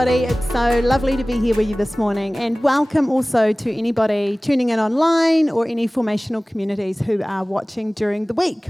everybody. It's so lovely to be here with you this morning, and welcome also to anybody tuning in online or any formational communities who are watching during the week.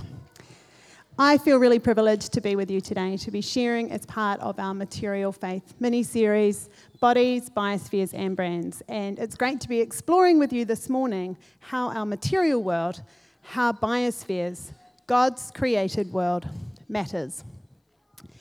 I feel really privileged to be with you today to be sharing as part of our Material Faith mini series, Bodies, Biospheres, and Brands. And it's great to be exploring with you this morning how our material world, how biospheres, God's created world, matters.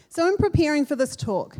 So, in preparing for this talk,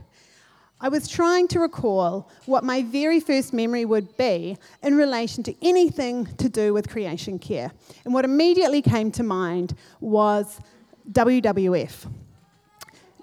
I was trying to recall what my very first memory would be in relation to anything to do with creation care. And what immediately came to mind was WWF.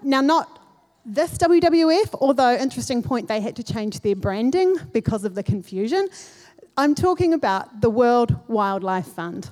Now, not this WWF, although, interesting point, they had to change their branding because of the confusion. I'm talking about the World Wildlife Fund.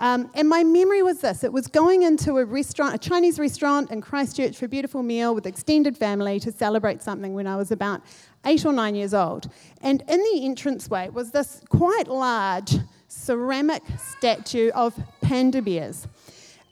Um, and my memory was this it was going into a restaurant, a Chinese restaurant in Christchurch for a beautiful meal with extended family to celebrate something when I was about eight or nine years old. And in the entranceway was this quite large ceramic statue of panda bears.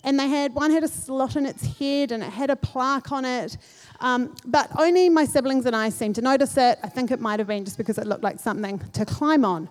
And they had one had a slot in its head and it had a plaque on it. Um, but only my siblings and I seemed to notice it. I think it might have been just because it looked like something to climb on.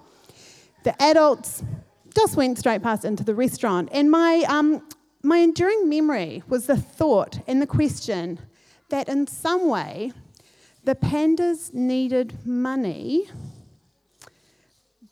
The adults just went straight past into the restaurant. And my, um, my enduring memory was the thought and the question that in some way the pandas needed money,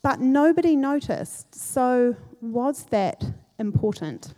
but nobody noticed. So, was that important?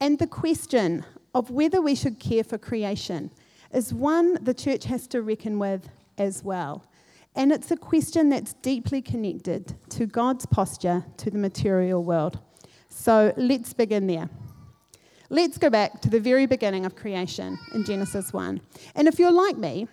And the question of whether we should care for creation is one the church has to reckon with as well. And it's a question that's deeply connected to God's posture to the material world. So let's begin there. Let's go back to the very beginning of creation in Genesis 1. And if you're like me,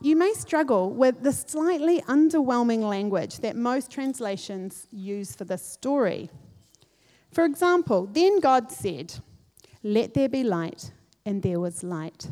you may struggle with the slightly underwhelming language that most translations use for this story. For example, then God said, Let there be light, and there was light.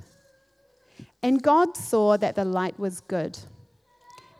And God saw that the light was good.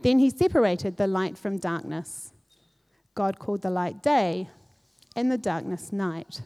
Then he separated the light from darkness. God called the light day and the darkness night.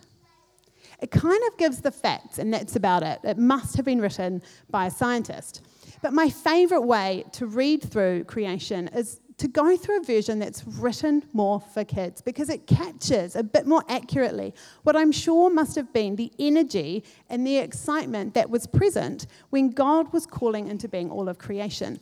It kind of gives the facts, and that's about it. It must have been written by a scientist. But my favorite way to read through creation is to go through a version that's written more for kids because it captures a bit more accurately what I'm sure must have been the energy and the excitement that was present when God was calling into being all of creation.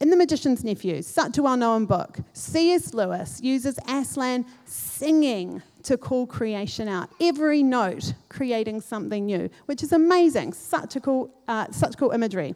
In The Magician's Nephew, such a well known book, C.S. Lewis uses Aslan singing to call creation out, every note creating something new, which is amazing. Such, a cool, uh, such cool imagery.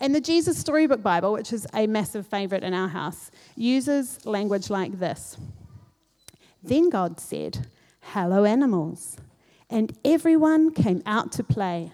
And the Jesus Storybook Bible, which is a massive favorite in our house, uses language like this Then God said, Hello, animals. And everyone came out to play.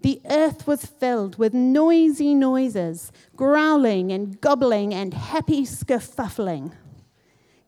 The earth was filled with noisy noises, growling and gobbling and happy skerfuffling.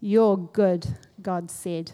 You're good, God said.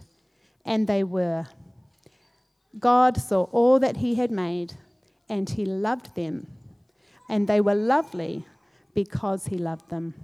And they were. God saw all that He had made, and He loved them. And they were lovely because He loved them.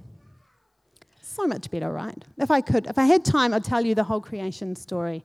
So much better, right? If I could, if I had time, I'd tell you the whole creation story.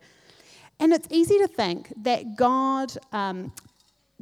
And it's easy to think that God um,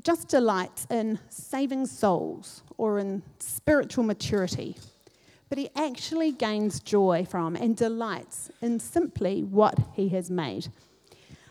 just delights in saving souls or in spiritual maturity, but he actually gains joy from and delights in simply what he has made.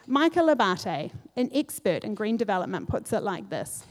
Michael Abbaté, an expert in green development, puts it like this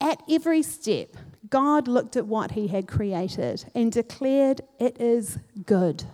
At every step, God looked at what he had created and declared it is good.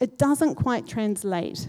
It doesn't quite translate,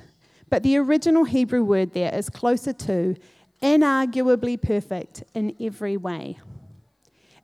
but the original Hebrew word there is closer to inarguably perfect in every way.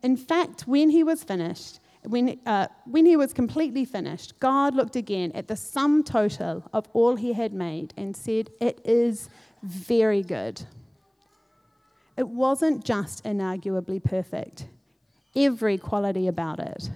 In fact, when he was finished, when, uh, when he was completely finished, God looked again at the sum total of all he had made and said, It is very good. It wasn't just inarguably perfect, every quality about it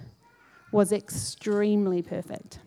was extremely perfect.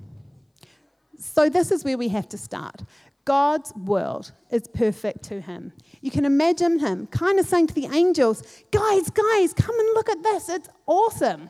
So, this is where we have to start. God's world is perfect to him. You can imagine him kind of saying to the angels, Guys, guys, come and look at this. It's awesome.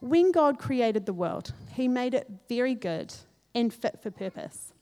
When God created the world, he made it very good and fit for purpose.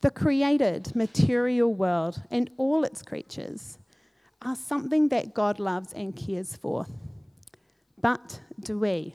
The created material world and all its creatures are something that God loves and cares for. But do we?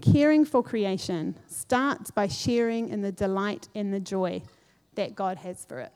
Caring for creation starts by sharing in the delight and the joy that God has for it.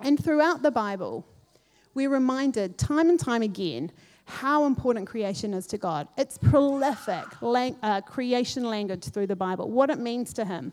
And throughout the Bible, we're reminded time and time again how important creation is to God. It's prolific lang- uh, creation language through the Bible, what it means to Him.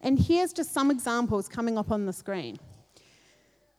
And here's just some examples coming up on the screen.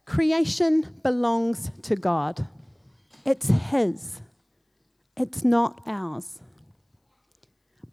Creation belongs to God, it's His, it's not ours.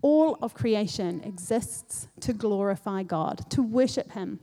All of creation exists to glorify God, to worship Him.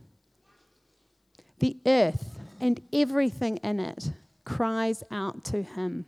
The earth and everything in it cries out to Him.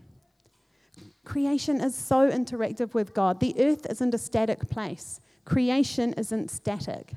Creation is so interactive with God. The earth isn't a static place, creation isn't static.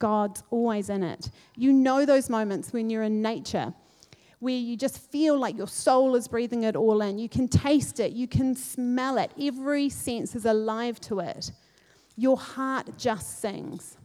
God's always in it. You know those moments when you're in nature where you just feel like your soul is breathing it all in. You can taste it, you can smell it, every sense is alive to it. Your heart just sings.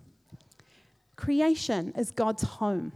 Creation is God's home.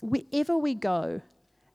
Wherever we go,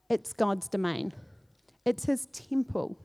it's God's domain, it's His temple.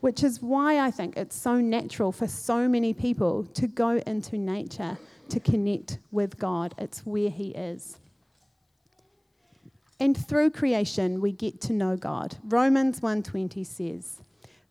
Which is why I think it's so natural for so many people to go into nature to connect with God. It's where He is. And through creation we get to know God. Romans 1:20 says,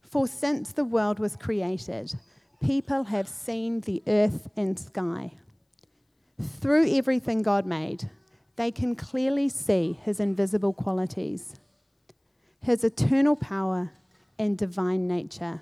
"For since the world was created, people have seen the earth and sky. Through everything God made, they can clearly see his invisible qualities, his eternal power and divine nature.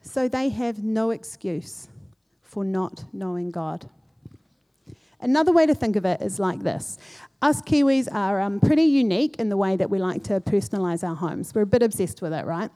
So they have no excuse for not knowing God. Another way to think of it is like this Us Kiwis are um, pretty unique in the way that we like to personalise our homes. We're a bit obsessed with it, right?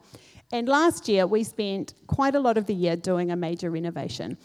And last year, we spent quite a lot of the year doing a major renovation.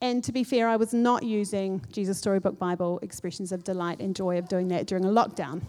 And to be fair, I was not using Jesus Storybook Bible expressions of delight and joy of doing that during a lockdown.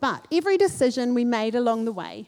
But every decision we made along the way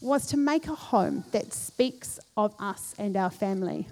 was to make a home that speaks of us and our family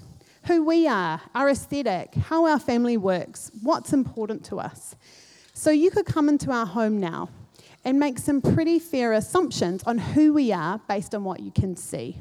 who we are, our aesthetic, how our family works, what's important to us. So you could come into our home now and make some pretty fair assumptions on who we are based on what you can see.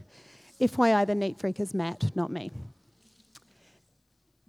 FYI, the neat freak is Matt, not me.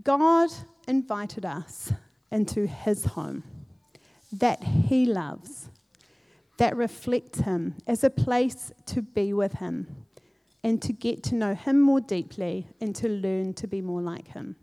God invited us into his home that he loves, that reflects him as a place to be with him and to get to know him more deeply and to learn to be more like him.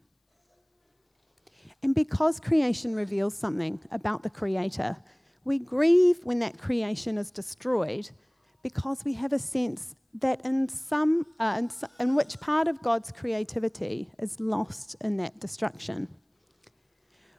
And because creation reveals something about the Creator, we grieve when that creation is destroyed because we have a sense that in some, uh, in, in which part of God's creativity is lost in that destruction.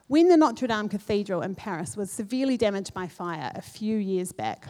When the Notre Dame Cathedral in Paris was severely damaged by fire a few years back,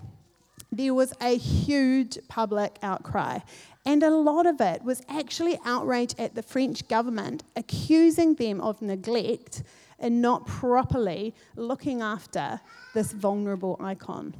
there was a huge public outcry. And a lot of it was actually outrage at the French government, accusing them of neglect and not properly looking after this vulnerable icon.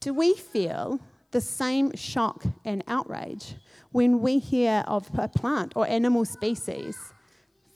Do we feel the same shock and outrage when we hear of a plant or animal species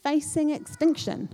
facing extinction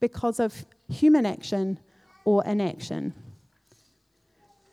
because of human action or inaction?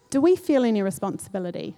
Do we feel any responsibility?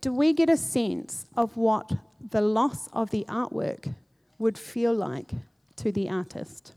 Do we get a sense of what the loss of the artwork would feel like to the artist?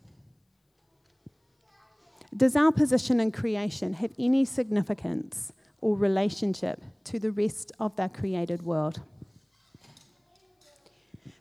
Does our position in creation have any significance or relationship to the rest of the created world.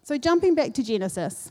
So, jumping back to Genesis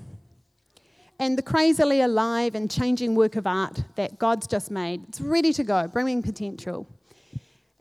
and the crazily alive and changing work of art that God's just made, it's ready to go, bringing potential.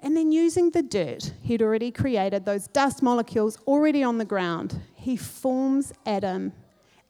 And then using the dirt he'd already created, those dust molecules already on the ground, he forms Adam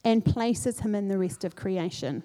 and places him in the rest of creation.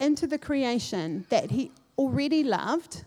Into the creation that he already loved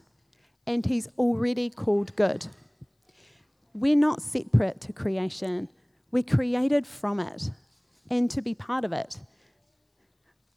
and He's already called good. We're not separate to creation, we're created from it and to be part of it.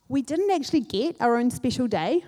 We didn't actually get our own special day.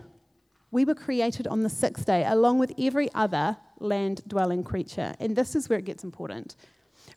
We were created on the sixth day, along with every other land dwelling creature. And this is where it gets important.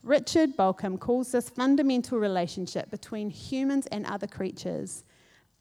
Richard Bauckham calls this fundamental relationship between humans and other creatures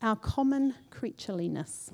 our common creatureliness.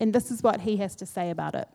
And this is what he has to say about it.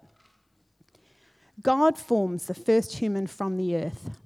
God forms the first human from the earth,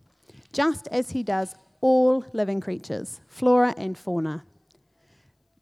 just as he does all living creatures, flora and fauna.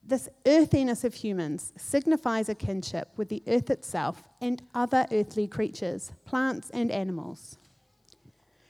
This earthiness of humans signifies a kinship with the earth itself and other earthly creatures, plants and animals.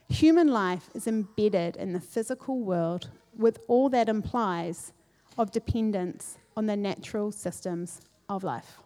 Human life is embedded in the physical world with all that implies of dependence on the natural systems of life.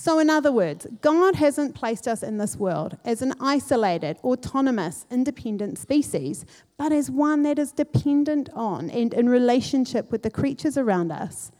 So, in other words, God hasn't placed us in this world as an isolated, autonomous, independent species, but as one that is dependent on and in relationship with the creatures around us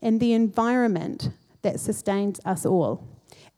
and the environment that sustains us all.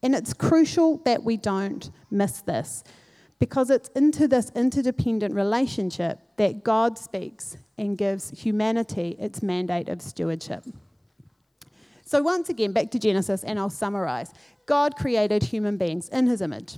And it's crucial that we don't miss this because it's into this interdependent relationship that God speaks and gives humanity its mandate of stewardship. So, once again, back to Genesis, and I'll summarize. God created human beings in his image.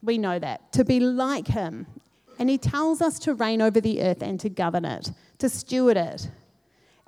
We know that, to be like him. And he tells us to reign over the earth and to govern it, to steward it.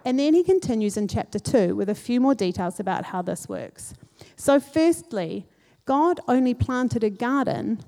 And then he continues in chapter 2 with a few more details about how this works. So, firstly, God only planted a garden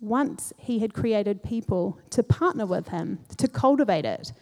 once he had created people to partner with him, to cultivate it,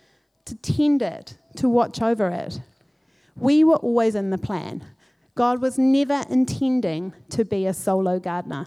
to tend it, to watch over it. We were always in the plan. God was never intending to be a solo gardener.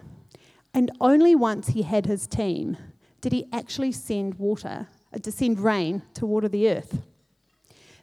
And only once he had his team did he actually send water, uh, to send rain to water the earth.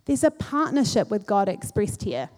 There's a partnership with God expressed here,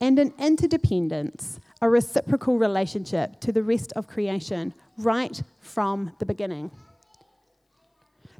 and an interdependence, a reciprocal relationship to the rest of creation right from the beginning.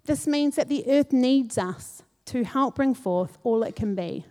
This means that the earth needs us to help bring forth all it can be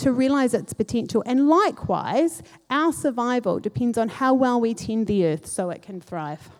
to realize its potential. And likewise, our survival depends on how well we tend the earth so it can thrive.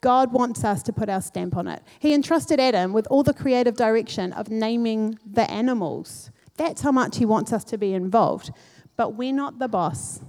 God wants us to put our stamp on it. He entrusted Adam with all the creative direction of naming the animals. That's how much He wants us to be involved. But we're not the boss.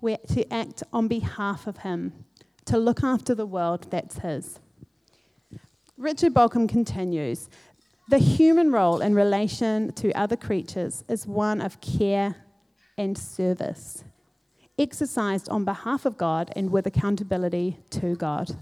We're to act on behalf of Him, to look after the world that's His. Richard Bauckham continues the human role in relation to other creatures is one of care and service, exercised on behalf of God and with accountability to God.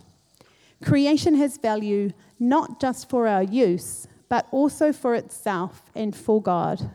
Creation has value not just for our use, but also for itself and for God.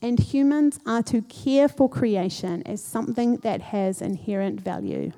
And humans are to care for creation as something that has inherent value.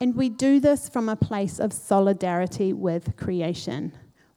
And we do this from a place of solidarity with creation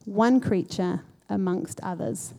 one creature amongst others.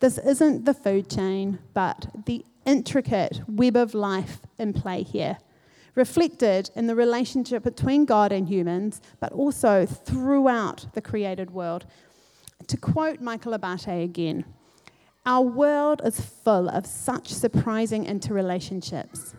This isn't the food chain, but the intricate web of life in play here, reflected in the relationship between God and humans, but also throughout the created world. To quote Michael Abbaté again, our world is full of such surprising interrelationships,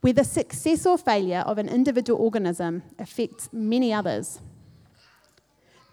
where the success or failure of an individual organism affects many others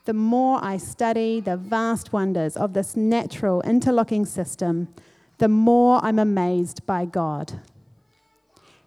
the more I study the vast wonders of this natural interlocking system, the more I'm amazed by God.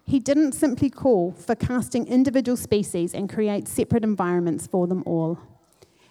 He didn't simply call for casting individual species and create separate environments for them all.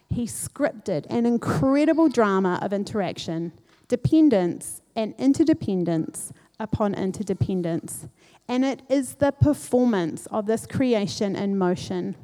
He scripted an incredible drama of interaction, dependence, and interdependence upon interdependence. And it is the performance of this creation in motion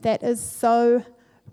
that is so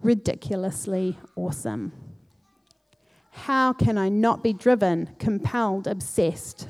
ridiculously awesome. How can I not be driven, compelled, obsessed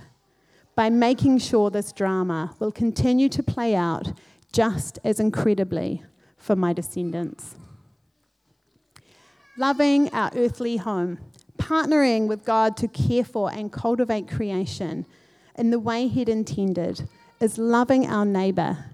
by making sure this drama will continue to play out just as incredibly for my descendants? Loving our earthly home, partnering with God to care for and cultivate creation in the way He'd intended, is loving our neighbour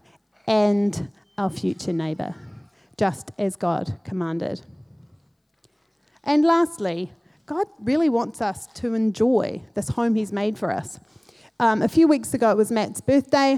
and our future neighbour just as God commanded. And lastly, God really wants us to enjoy this home He's made for us. Um, a few weeks ago, it was Matt's birthday,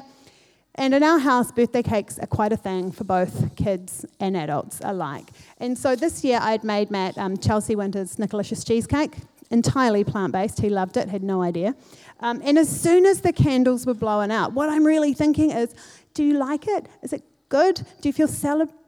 and in our house, birthday cakes are quite a thing for both kids and adults alike. And so this year, I'd made Matt um, Chelsea Winter's Snickerlicious cheesecake, entirely plant based. He loved it, had no idea. Um, and as soon as the candles were blowing out, what I'm really thinking is, do you like it? Is it good? Do you feel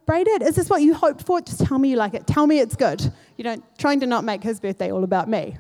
celebrated? celebrated? Is this what you hoped for? Just tell me you like it. Tell me it's good. You know, trying to not make his birthday all about me.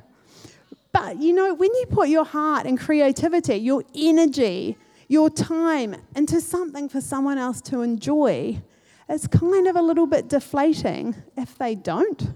But you know, when you put your heart and creativity, your energy, your time into something for someone else to enjoy, it's kind of a little bit deflating if they don't.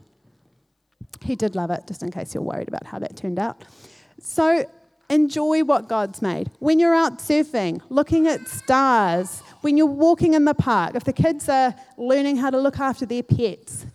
He did love it, just in case you're worried about how that turned out. So enjoy what God's made. When you're out surfing, looking at stars, when you're walking in the park, if the kids are learning how to look after their pets,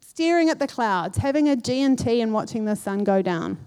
staring at the clouds, having a G&T and watching the sun go down.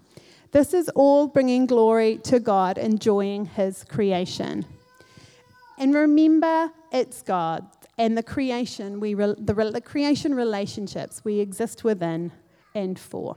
This is all bringing glory to God, enjoying his creation. And remember, it's God and the creation we re- the, re- the creation relationships we exist within and for.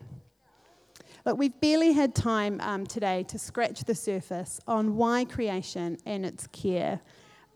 Look, we've barely had time um, today to scratch the surface on why creation and its care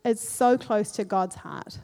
is so close to God's heart.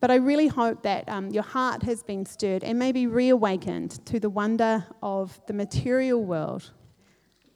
But I really hope that um, your heart has been stirred and maybe reawakened to the wonder of the material world,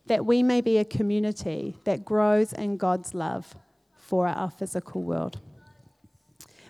that we may be a community that grows in God's love for our physical world.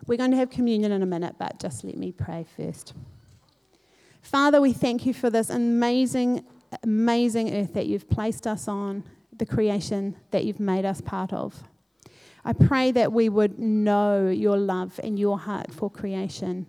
We're going to have communion in a minute, but just let me pray first. Father, we thank you for this amazing, amazing earth that you've placed us on, the creation that you've made us part of. I pray that we would know your love and your heart for creation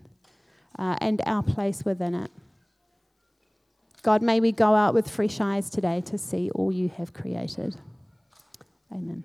uh, and our place within it. God, may we go out with fresh eyes today to see all you have created. Amen.